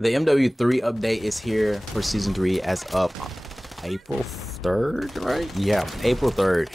The MW3 update is here for season three as of April 3rd, right? Yeah, April 3rd.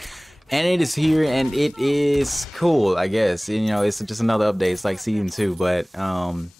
And it is here and it is cool, I guess. You know, it's just another update. It's like season two, but um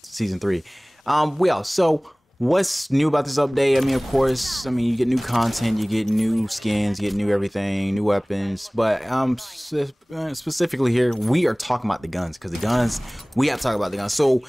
season three. Um well, so what's new about this update? I mean, of course, I mean you get new content, you get new skins, you get new everything, new weapons. But um specifically here, we are talking about the guns because the guns we have to talk about the guns. So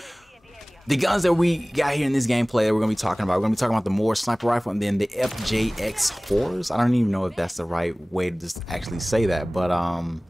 the guns that we got here in this gameplay that we're going to be talking about, we're going to be talking about the MORS sniper rifle and then the FJX Horus. I don't even know if that's the right way to just actually say that, but um,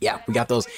yeah, we got those.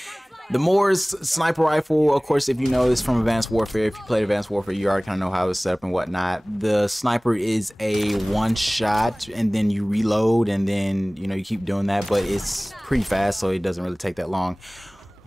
The MORS sniper rifle, of course, if you know this from Advanced Warfare, if you played Advanced Warfare, you already kind of know how it's set up and whatnot. The sniper is a one shot and then you reload and then, you know, you keep doing that, but it's pretty fast, so it doesn't really take that long.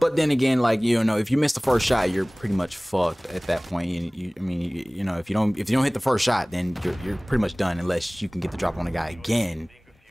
But then again, like you know, if you miss the first shot, you're pretty much fucked at that point. You, you I mean, you, you, know, if you don't if you don't hit the first shot, then you're you're pretty much done unless you can get the drop on a guy again.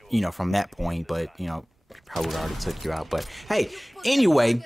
You know, from that point, but you know, probably already took you out. But hey, anyway,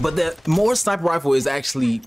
but the MORS sniper rifle is actually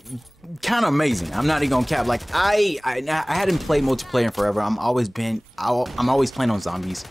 kind of amazing. I'm not even gonna cap. Like I, I, I hadn't played multiplayer in forever. I'm always been, I'm always playing on zombies.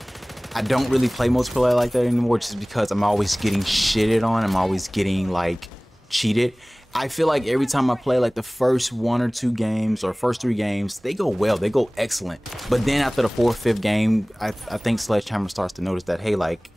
I don't really play multiplayer like that anymore just because I'm always getting shitted on. I'm always getting like cheated. I feel like every time I play like the first one or two games or first three games, they go well, they go excellent. But then after the fourth, fifth game, I, I think Sledgehammer starts to notice that, hey, like,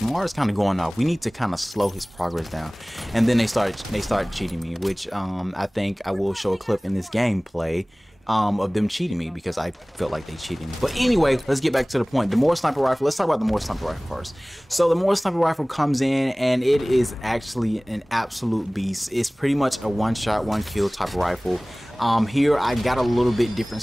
Mars kind of going off. We need to kind of slow his progress down. And then they start they start cheating me, which um, I think I will show a clip in this gameplay um, of them cheating me because I felt like they cheated me. But anyway, let's get back to the point. The MORS sniper rifle. Let's talk about the MORS sniper rifle first. So the MORS sniper rifle comes in and it is actually an absolute beast. It's pretty much a one shot, one kill type rifle. Um, here I got a little bit different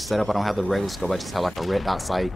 setup. I don't have the regular scope. I just have like a red dot sight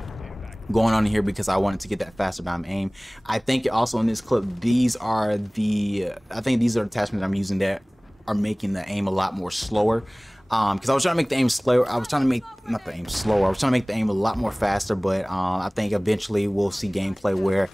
going on here because I wanted to get that faster bound aim. I think also in this clip, these are the, I think these are attachments I'm using that are making the aim a lot more slower um because i was trying to make the aim slower i was trying to make not the aim slower i was trying to make the aim a lot more faster but um i think eventually we'll see gameplay where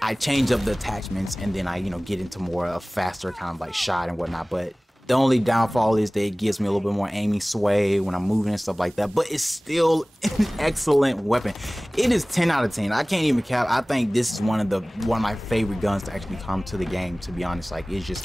i change up the attachments and then i you know get into more a faster kind of like shot and whatnot but the only downfall is that it gives me a little bit more aiming sway when I'm moving and stuff like that, but it's still an excellent weapon. It is 10 out of 10. I can't even cap. I think this is one of the one of my favorite guns to actually come to the game, to be honest. Like it's just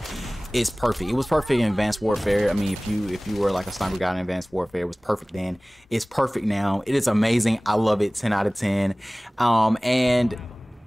it's perfect. It was perfect in Advanced Warfare. I mean, if you if you were like a sniper guy in Advanced Warfare, it was perfect then. It's perfect now. It is amazing. I love it. 10 out of 10. Um and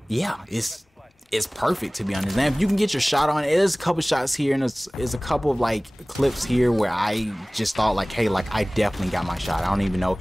yeah, it's it's perfect to be honest. Now, if you can get your shot on, there's a couple shots here, and there's, there's a couple of like clips here where I just thought like, hey, like I definitely got my shot. I don't even know,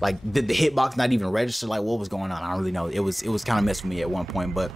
like did the hitbox not even register? Like what was going on? I don't really know. It was it was kind of messing with me at one point, but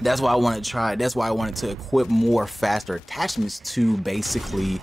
that's why I wanted to try. That's why I wanted to equip more faster attachments to basically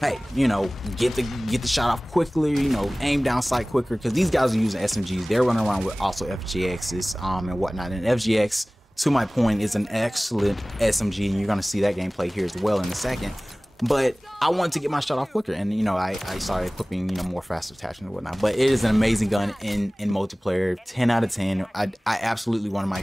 hey, you know, get the get the shot off quickly, you know, aim down sight quicker because these guys are using SMGs. They're running around with also FJXs um and whatnot. And FJX to my point, is an excellent SMG, and you're going to see that gameplay here as well in a second. But I wanted to get my shot off quicker, and you know, I, I started equipping you know more fast attachment and whatnot. But it is an amazing gun in in multiplayer, 10 out of 10. I, I absolutely one of my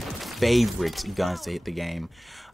favorite guns to hit the game.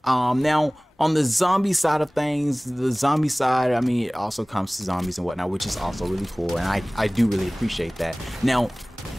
Um, now on the zombie side of things, the zombie side, I mean, it also comes to zombies and whatnot, which is also really cool, and I I do really appreciate that. Now,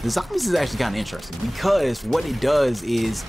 the zombies is actually kind of interesting because what it does is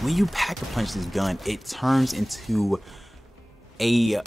when you pack a punch this gun, it turns into a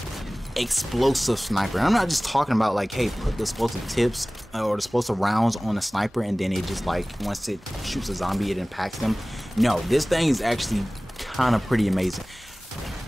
explosive sniper. And I'm not just talking about like, hey, put the explosive tips or the explosive rounds on a sniper and then it just like, once it shoots a zombie, it impacts them. No, this thing is actually kind of pretty amazing.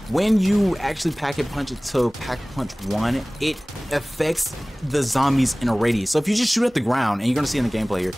When you actually pack a punch it to pack punch one, it affects the zombies in a radius. So if you just shoot at the ground, and you're gonna see in the gameplay here,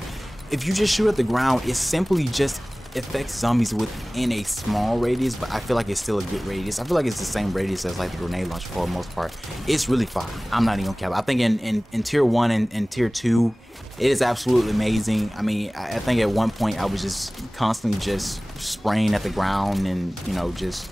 if you just shoot at the ground, it simply just affects zombies within a small radius, but I feel like it's still a good radius. I feel like it's the same radius as like the grenade launcher for the most part. It's really fun. I'm not even gonna cap. I think in, in, in tier one and, and tier two, it is absolutely amazing. I mean, I, I think at one point I was just constantly just spraying at the ground and, you know, just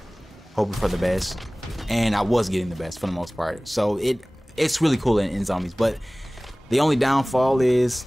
hoping for the best. And I was getting the best for the most part. So it it's really cool in, in zombies. But the only downfall is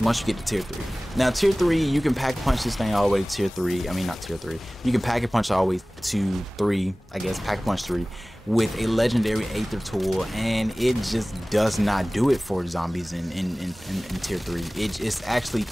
once you get to tier 3. Now tier 3, you can pack punch this thing all the way to tier 3. I mean not tier 3. You can pack a punch all the way to 3, I guess, pack punch 3. with a legendary Aether tool, and it just does not do it for zombies in in, in, in, in tier three. It, it's actually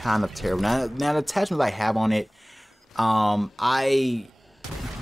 kind of terrible. Now, now the attachments I have on it, um, I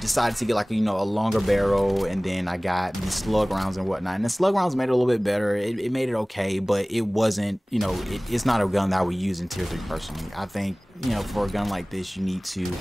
decided to get like you know a longer barrel and then I got the slug rounds and whatnot. And the slug rounds made it a little bit better. It, it made it okay but it wasn't you know it, it's not a gun that would use in tier 3 personally. I think you know for a gun like this you need to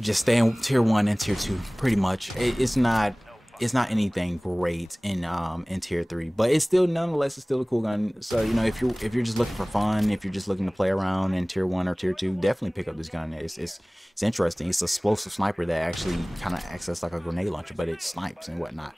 just stay in tier 1 and tier 2 pretty much. It, it's not it's not anything great in um in tier three, but it's still nonetheless it's still a cool gun. So you know if you're if you're just looking for fun, if you're just looking to play around in tier one or tier two, definitely pick up this gun. It's it's it's interesting. It's a explosive sniper that actually kind of acts as like a grenade launcher, but it snipes and whatnot.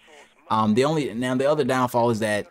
Um, the only now the other downfall is that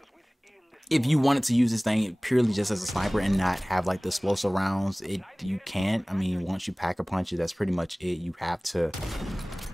if you wanted to use this thing purely just as a sniper and not have like the explosive rounds, it you can't. I mean, once you pack a punch, it, that's pretty much it. You have to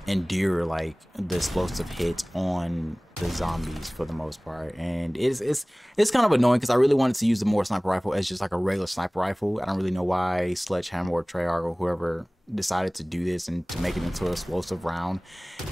endure like the explosive hits on the zombies for the most part. And it's it's it's kind of annoying because i really wanted to use the MORS sniper rifle as just like a regular sniper rifle. I don't really know why sledgehammer or treyarch or whoever decided to do this and to make it into an explosive round.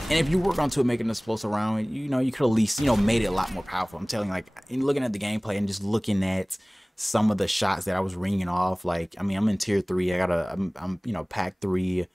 And if you work onto it making an explosive round you know you could at least you know made it a lot more powerful. I'm telling like in looking at the gameplay and just looking at some of the shots that i was ringing off like i mean i'm in tier three. I got a i'm, I'm you know pack three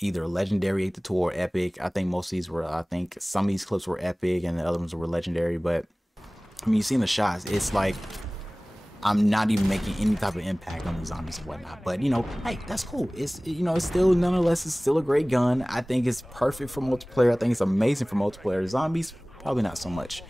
either legendary Aether tool or epic. I think most of these were, I think some of these clips were epic and the other ones were legendary. But I mean, you've seen the shots. It's like I'm not even making any type of impact on the zombies and whatnot. But you know, hey, that's cool. It's you know, it's still nonetheless, it's still a great gun. I think it's perfect for multiplayer. I think it's amazing for multiplayer. Zombies, probably not so much.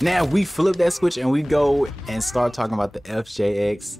Now we flip that switch and we go and start talking about the FJX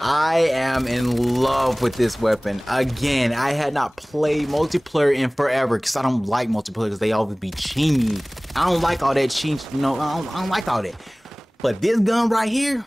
I am in love with this weapon. Again, I had not played multiplayer in forever because I don't like multiplayer because they always be cheamy. I don't like all that cheat, you know, I don't, I don't like all that. But this gun right here,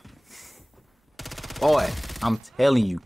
boy, I'm telling you,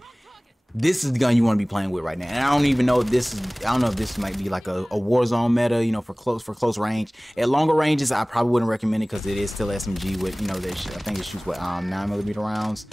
this is the gun you want to be playing with right now. And I don't even know if this is, I don't know if this might be like a, a Warzone meta, you know, for close for close range. At longer ranges, I probably wouldn't recommend it because it is still SMG with, you know, I think it shoots with um, 9 millimeter rounds.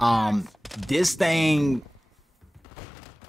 Um, this thing,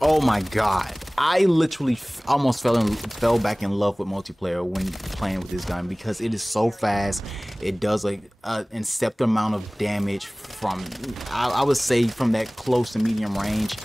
oh my god, I literally almost fell in, fell back in love with multiplayer when playing with this gun because it is so fast. It does like an inceptive amount of damage from, I, I would say, from that close to medium range.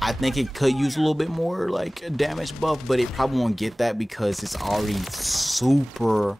I think it could use a little bit more like a damage buff, but it probably won't get that because it's already super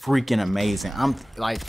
freaking amazing. I'm like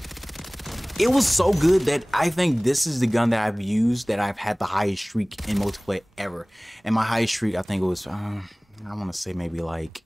it was so good that I think this is the gun that I've used that I've had the highest streak in multiplayer ever. And my highest streak, I think it was, um, I want to say maybe like,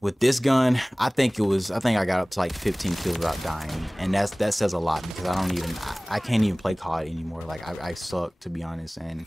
with this gun, I think it was, I think I got up to like 15 kills without dying. And that's that says a lot because I don't even, I, I can't even play COD anymore. Like, I, I suck, to be honest. And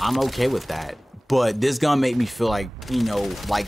I'm okay with that. But this gun made me feel like, you know, like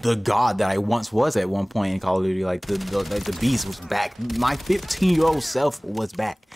the god that I once was at one point in Call of Duty. Like the the, like the beast was back. My 15 year old self was back,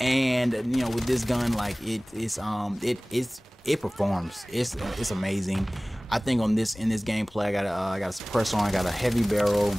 and you know with this gun, like it is um it it is it performs. It's it's amazing. I think on this in this gameplay, I got a uh, I got a suppressor. I got a heavy barrel,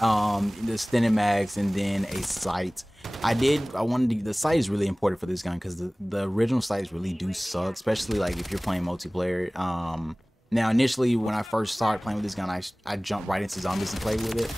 um, the extended mags, and then a sight. I did. I wanted to, the sight is really important for this gun because the the original sights really do suck, especially like if you're playing multiplayer. Um, now, initially, when I first started playing with this gun, I, I jumped right into zombies and played with it.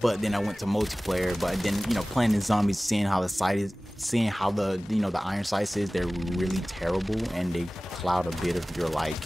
But then I went to multiplayer. But then, you know, playing the zombies, seeing how the sight is, seeing how the, you know, the iron sights is, they're really terrible. And they cloud a bit of your, like,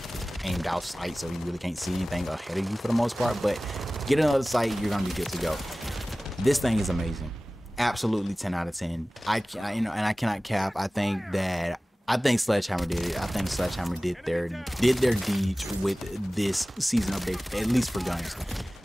aimed out sight. So you really can't see anything ahead of you for the most part. But get another sight, you're going to be good to go. This thing is amazing. Absolutely 10 out of 10. I, I you know, and I cannot cap. I think that I think Sledgehammer did it. I think Sledgehammer did their did their deeds with this season update, at least for guns.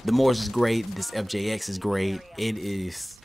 The MORS is great. This FJX is great. It is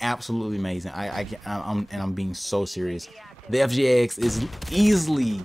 absolutely amazing. I, I I'm and I'm being so serious. The FJX is easily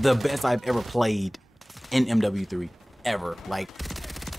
the best I've ever played in MW3 ever. Like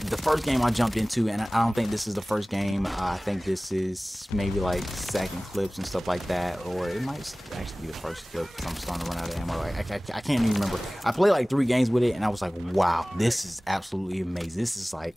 the first game I jumped into, and I don't think this is the first game. I think this is maybe like second clips and stuff like that, or it might actually be the first clip because I'm starting to run out of ammo. I, I, I can't even remember. I played like three games with it, and I was like, wow, this is absolutely amazing. This is like,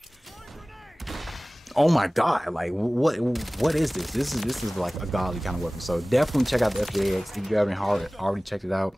oh my god, like what what is this? This is this is like a godly kind of weapon. So definitely check out the FJX if you haven't already checked it out.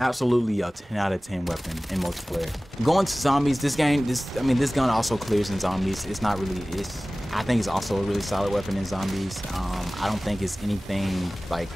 Absolutely a 10 out of 10 weapon in multiplayer. Going to zombies, this game, this I mean, this gun also clears in zombies. It's not really, it's, I think it's also a really solid weapon in zombies. Um, I don't think it's anything like,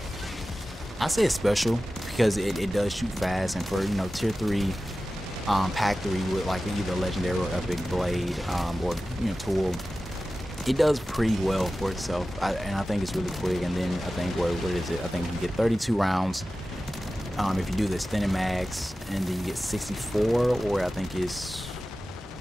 I say it's special because it, it does shoot fast and for, you know, tier 3, um, pack 3 with like either legendary or epic blade um, or, you know, tool it does pretty well for itself I, and I think it's really quick and then I think what, what is it I think you get 32 rounds um, if you do the extended and then you get 64 or I think it's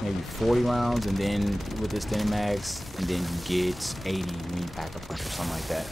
maybe 40 rounds and then with the extended and then you get 80 when you pack a punch or something like that.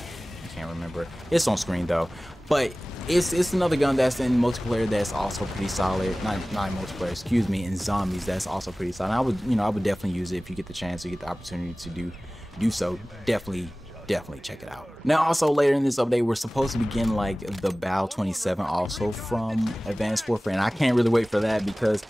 I can't remember. It's on screen though. But it's it's another gun that's in multiplayer that's also pretty solid. Not not multiplayer excuse me in zombies that's also pretty solid. I would you know I would definitely use it if you get the chance to get the opportunity to do do so. Definitely definitely check it out. Now also later in this update we're supposed to begin like the Bal 27 also from Advanced Warfare and I can't really wait for that because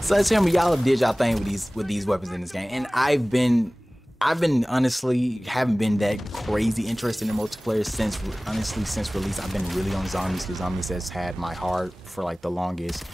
Sledgehammer y'all have did y'all thing with these with these weapons in this game and I've been I've been honestly haven't been that crazy interested in multiplayer since honestly since release I've been really on zombies because zombies has had my heart for like the longest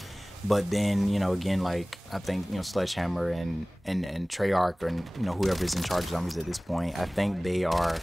but then you know again like I think you know Sledgehammer and and and Treyarch and you know whoever is in charge of zombies at this point I think they are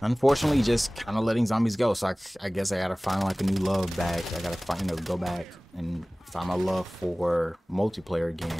unfortunately just kind of letting zombies go. So I, I guess I gotta find like a new love back. I gotta find you know go back and find my love for multiplayer again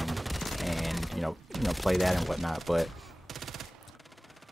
and you know you know play that and whatnot. But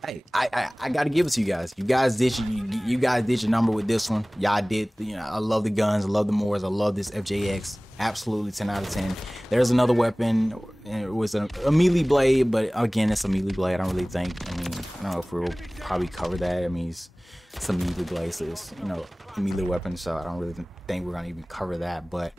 hey, I, I, I gotta give it to you guys. You guys did you, you guys did your number with this one. Y'all did. You know, I love the guns. I love the MORS. I love this FJX. Absolutely 10 out of 10. There's another weapon. It was a, a melee blade, but again, it's a melee blade. I don't really think. I mean, I don't know if we'll probably cover that. I mean, it's, it's a melee blade, so it's you know a melee weapon. So I don't really think we're gonna even cover that. But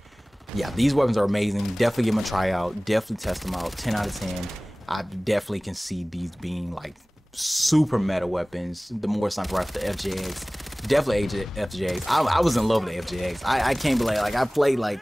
yeah, these weapons are amazing. Definitely give them a try out. Definitely test them out. 10 out of 10. I definitely can see these being like super meta weapons. The MORS sniper rifle, the FJX, definitely FJX. I, I was in love with the FJX. I, I can't believe like I played like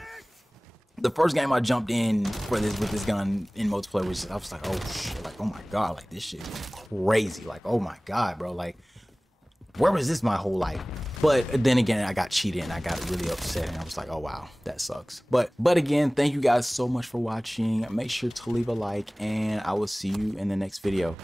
the first game I jumped in for this with this gun in multiplayer was I was like oh shit like oh my god like this shit is crazy like oh my god bro like where was this my whole life? But then again, I got cheated and I got really upset and I was like, oh wow, that sucks. But but again, thank you guys so much for watching. Make sure to leave a like and I will see you in the next video.